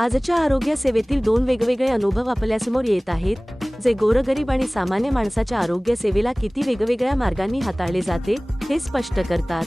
आजच्या आरोग्य सेवेतील दोन वेगवेगळे अनुभव आपल्यासमोर येत आहेत जे गोरगरीब आणि सामान्य माणसाच्या आरोग्य सेवेला किती वेगवेगळ्या मार्गांनी हाताळले जाते हे स्पष्ट करतात.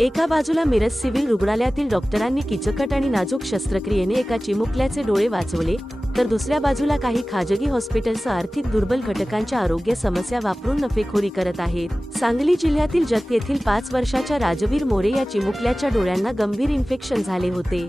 एका बाजूला मिरज सिव्हिल रुग्णालयातील डॉक्टरांनी किचकट आणि नाजूक शस्त्रक्रियेने एका चिमुकल्याचे डोळे वाचवले तर दुसऱ्या बाजूला काही खाजगी हॉस्पिटल्स आर्थिक दुर्बल घटकांच्या आरोग्य समस्या वापरून नफेखोरी करत आहेत. सांगली जिल्ह्यातील जत येथील पाच वर्षाच्या राजवीर मोरे या चिमुकल्याच्या डोळ्यांना गंभीर इन्फेक्शन झाले होते.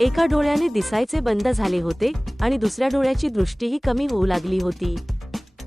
एका डोळ्याने दिसायचे बंद झाले होते आणि दुसऱ्या डोळ्याची दृष्टीही कमी होऊ लागली होती.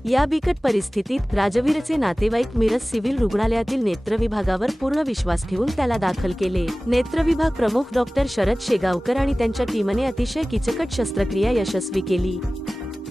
या बिकट परिस्थितीत राजवीरचे नातेवाईक मिरज सिव्हिल रुग्णालयातील नेत्र विभागावर पूर्ण विश्वास ठेवून त्याला दाखल केले. नेत्र विभाग प्रमुख डॉक्टर शरद शेगावकर आणि त्यांच्या टीमने अतिशय किचकट शस्त्रक्रिया यशस्वी केली.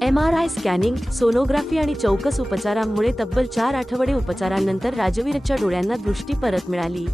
M R I scanning sonography आणि चौकस उपचारांमुळे तब्बल चार आठवडे उपचारांनंतर राजवीरच्या डोळ्यांना दृष्टी परत मिळाली.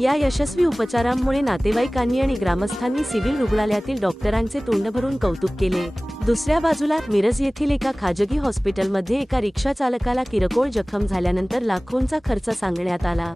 या यशस्वी उपचारांमुळे नातेवाईकांनी आणि ग्रामस्थांनी सिव्हिल रुग्णालयातील डॉक्टरांचे तोंड भरून कौतुक केले. दुसऱ्या बाजूला मिरज येथील एका खाजगी हॉस्पिटलमध्ये एका रिक्षा चालकाला किरकोळ जखम झाल्यानंतर लाखोंचा खर्च सांगण्यात आला.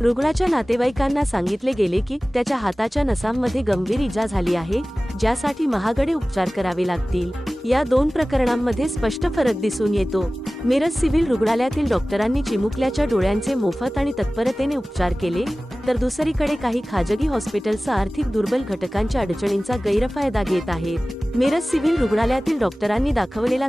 रुग्णाच्या नातेवाईकांना सांगितले गेले की त्याच्या हाताच्या नसांमध्ये गंभीर इजा झाली आहे ज्यासाठी महागडे उपचार करावे लागतील. या दोन प्रकरणांमध्ये स्पष्ट फरक दिसून येतो. मिरज सिव्हिल रुग्णालयातील डॉक्टरांनी चिमुकल्याच्या डोळ्यांचे मोफत आणि तत्परतेने उपचार केले तर दुसरीकडे काही खाजगी हॉस्पिटल्स आर्थिक दुर्बल घटकांच्या अडचणींचा गैरफायदा घेत आहेत. मिरज सिव्हिल रुग्णालयातील डॉक्टरांनी दाखवलेला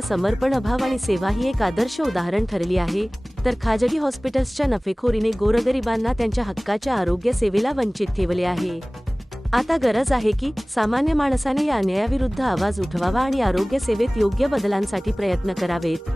समर्पण अभाव आणि सेवा ही एक आदर्श उदाहरण ठरली आहे तर खाजगी हॉस्पिटल्सच्या नफेखोरीने गोरगरिबांना त्यांच्या हक्काच्या आरोग्य सेवेला वंचित ठेवले आहे. आता गरज आहे की सामान्य माणसाने या अन्यायाविरुद्ध आवाज उठवावा आणि आरोग्य सेवेत योग्य बदलांसाठी प्रयत्न करावेत.